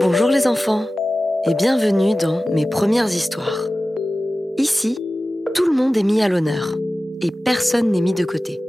Bonjour les enfants et bienvenue dans Mes premières histoires. Ici, tout le monde est mis à l'honneur et personne n'est mis de côté.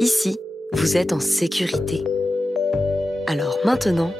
Ici, vous êtes en sécurité. Alors maintenant,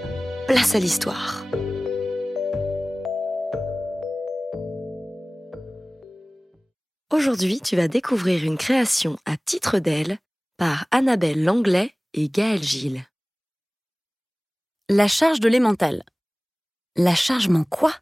place à l'histoire. Aujourd'hui, tu vas découvrir une création à titre d'aile par Annabelle Langlais et Gaël Gilles. La charge de l'émental. La charge ment quoi?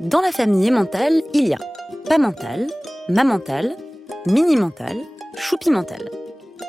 Dans la famille émental, il y a pas mental, mental, mini mental, choupi mental.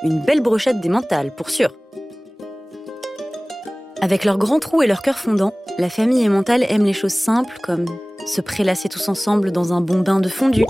Une belle brochette d'émental, pour sûr. Avec leurs grands trous et leur cœur fondant, la famille émental aime les choses simples comme se prélasser tous ensemble dans un bon bain de fondu,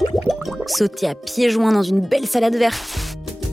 sauter à pieds joints dans une belle salade verte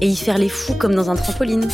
et y faire les fous comme dans un trampoline.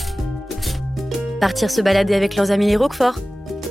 Partir se balader avec leurs amis les Roquefort,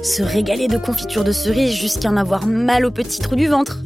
se régaler de confiture de cerises jusqu'à en avoir mal au petit trou du ventre.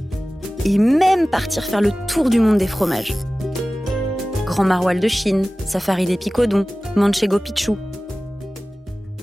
Et même partir faire le tour du monde des fromages. Grand maroilles de Chine, safari des picodons, manchego pichou.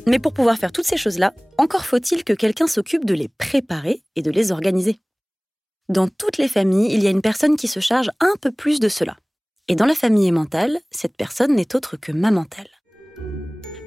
Mais pour pouvoir faire toutes ces choses-là, encore faut-il que quelqu'un s'occupe de les préparer et de les organiser. Dans toutes les familles, il y a une personne qui se charge un peu plus de cela. Et dans la famille mentale, cette personne n'est autre que ma mentale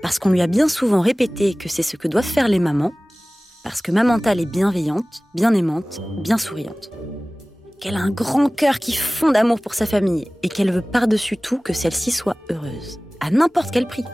parce qu'on lui a bien souvent répété que c'est ce que doivent faire les mamans, parce que ma mentale est bienveillante, bien aimante, bien souriante. Qu'elle a un grand cœur qui fond d'amour pour sa famille et qu'elle veut par-dessus tout que celle-ci soit heureuse, à n'importe quel prix.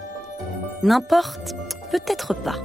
N'importe, peut-être pas.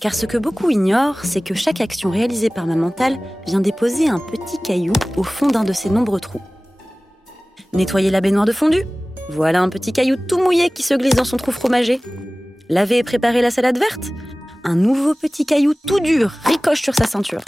Car ce que beaucoup ignorent, c'est que chaque action réalisée par ma mentale vient déposer un petit caillou au fond d'un de ses nombreux trous. Nettoyer la baignoire de fondu voilà un petit caillou tout mouillé qui se glisse dans son trou fromager. Laver et préparer la salade verte Un nouveau petit caillou tout dur ricoche sur sa ceinture.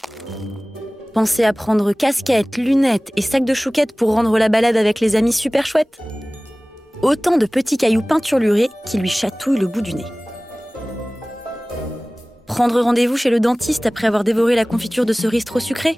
Pensez à prendre casquette, lunettes et sac de chouquettes pour rendre la balade avec les amis super chouettes Autant de petits cailloux peinturlurés qui lui chatouillent le bout du nez. Prendre rendez-vous chez le dentiste après avoir dévoré la confiture de cerises trop sucrée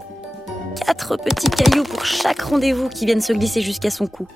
Quatre petits cailloux pour chaque rendez-vous qui viennent se glisser jusqu'à son cou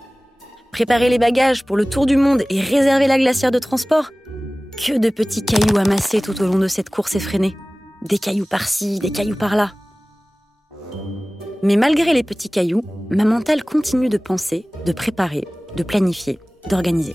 préparer les bagages pour le tour du monde et réserver la glacière de transport Que de petits cailloux amassés tout au long de cette course effrénée. Des cailloux par-ci, des cailloux par-là. Mais malgré les petits cailloux, ma mentale continue de penser, de préparer, de planifier, d'organiser.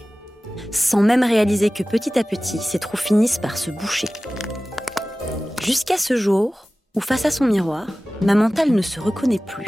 Sans même réaliser que petit à petit, ces trous finissent par se boucher. Jusqu'à ce jour où, face à son miroir, ma mentale ne se reconnaît plus.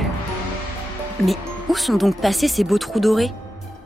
Mais où sont donc passés ces beaux trous dorés?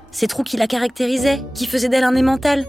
Ces trous qui la caractérisaient, qui faisaient d'elle un émental.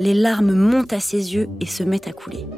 Les larmes montent à ses yeux et se mettent à couler.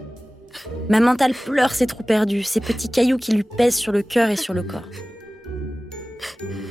Ma mentale pleure ses trous perdus, ces petits cailloux qui lui pèsent sur le cœur et sur le corps.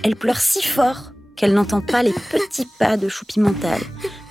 Elle pleure si fort qu'elle n'entend pas les petits pas de Choupi Mental,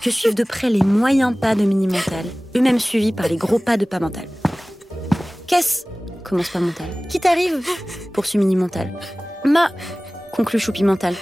que suivent de près les moyens pas de Mini Mental, eux-mêmes suivis par les gros pas de Pas Mental. Qu'est-ce commence Pas Mental. Qui t'arrive? Poursuit Mini Mental. Ma conclut Choupi Mental.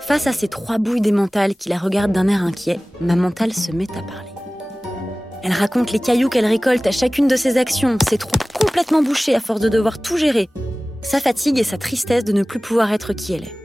Face à ces trois bouilles des mentales qui la regardent d'un air inquiet, ma mentale se met à parler. Elle raconte les cailloux qu'elle récolte à chacune de ses actions, ses trous complètement bouchés à force de devoir tout gérer, sa fatigue et sa tristesse de ne plus pouvoir être qui elle est.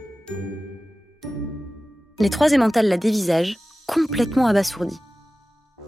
Les trois émentales la dévisagent, complètement abasourdis.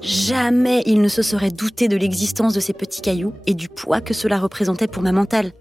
Jamais il ne se serait douté de l'existence de ces petits cailloux et du poids que cela représentait pour ma mentale.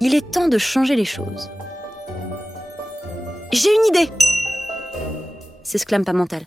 Il est temps de changer les choses. J'ai une idée s'exclame Pamantal.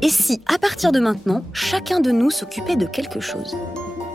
Et si, à partir de maintenant, chacun de nous s'occupait de quelque chose?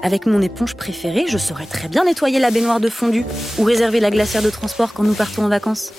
Avec mon éponge préférée, je saurais très bien nettoyer la baignoire de fondu ou réserver la glacière de transport quand nous partons en vacances.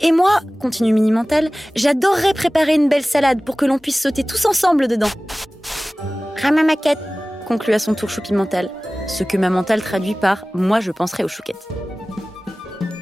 Et moi, continue Mini Mental, j'adorerais préparer une belle salade pour que l'on puisse sauter tous ensemble dedans. Ramamaquette, conclut à son tour Choupi Mental, ce que ma mentale traduit par Moi je penserai aux chouquettes.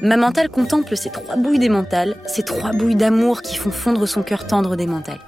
Ma mentale contemple ces trois bouilles des mentales, ces trois bouilles d'amour qui font fondre son cœur tendre des mentales.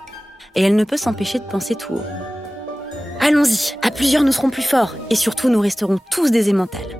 Et elle ne peut s'empêcher de penser tout haut. Allons-y, à plusieurs nous serons plus forts, et surtout nous resterons tous des émentales.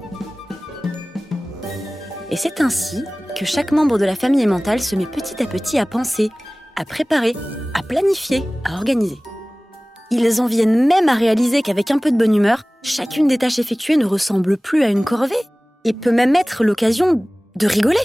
Et c'est ainsi que chaque membre de la famille émentale se met petit à petit à penser, à préparer, à planifier, à organiser. Ils en viennent même à réaliser qu'avec un peu de bonne humeur, chacune des tâches effectuées ne ressemble plus à une corvée, et peut même être l'occasion de rigoler.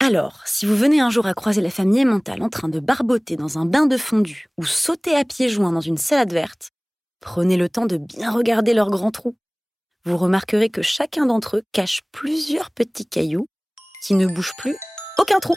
Alors, si vous venez un jour à croiser la famille mentale en train de barboter dans un bain de fondu ou sauter à pieds joints dans une salade verte, prenez le temps de bien regarder leurs grands trous. Vous remarquerez que chacun d'entre eux cache plusieurs petits cailloux qui ne bougent plus aucun trou.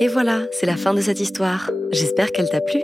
Et voilà, c'est la fin de cette histoire. J'espère qu'elle t'a plu.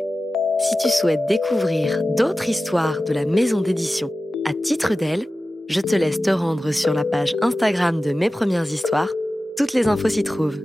Si tu souhaites découvrir d'autres histoires de la maison d'édition à titre d'elle, je te laisse te rendre sur la page Instagram de mes premières histoires. Toutes les infos s'y trouvent.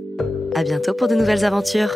À bientôt pour de nouvelles aventures.